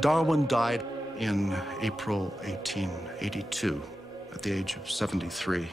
Darwin died in April 1882 at the age of 73.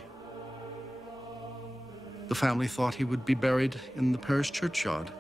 The family thought he would be buried in the parish churchyard.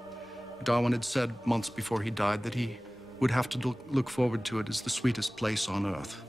Darwin had said months before he died that he would have to look forward to it as the sweetest place on earth.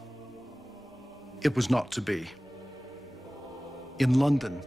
It was not to be. In London,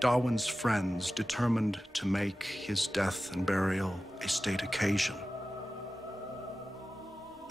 Darwin's friends determined to make his death and burial a state occasion.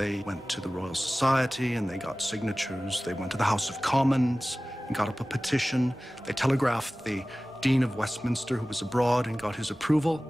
They went to the Royal Society and they got signatures. They went to the House of Commons and got up a petition. They telegraphed the Dean of Westminster, who was abroad, and got his approval.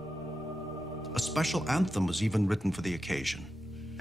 A special anthem was even written for the occasion.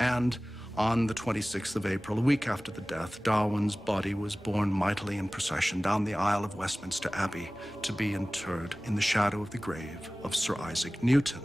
And on the 26th of April, a week after the death, Darwin's body was borne mightily in procession down the aisle of Westminster Abbey to be interred in the shadow of the grave of Sir Isaac Newton.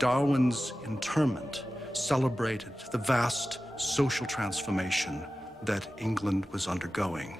Darwin's interment celebrated the vast social transformation that England was undergoing.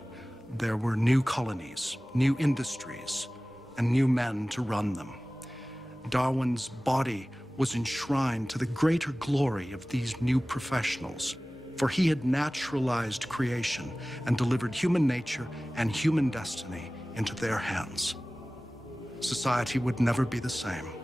There were new colonies, new industries, and new men to run them. Darwin's body was enshrined to the greater glory of these new professionals, for he had naturalized creation and delivered human nature and human destiny into their hands. Society would never be the same.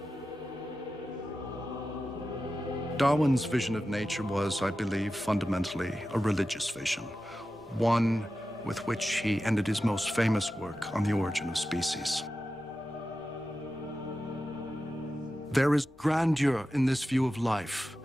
Darwin's vision of nature was, I believe, fundamentally a religious vision, one with which he ended his most famous work on the origin of species. There is grandeur in this view of life,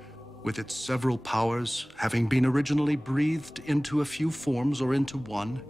with its several powers having been originally breathed into a few forms or into one,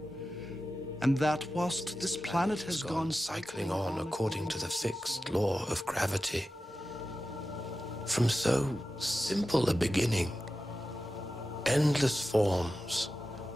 and that whilst this planet has gone, gone cycling on according to the fixed law of gravity, from so simple a beginning, endless forms,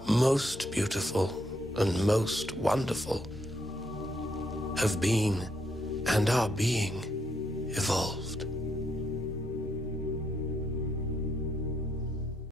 most beautiful and most wonderful, have been and are being evolved.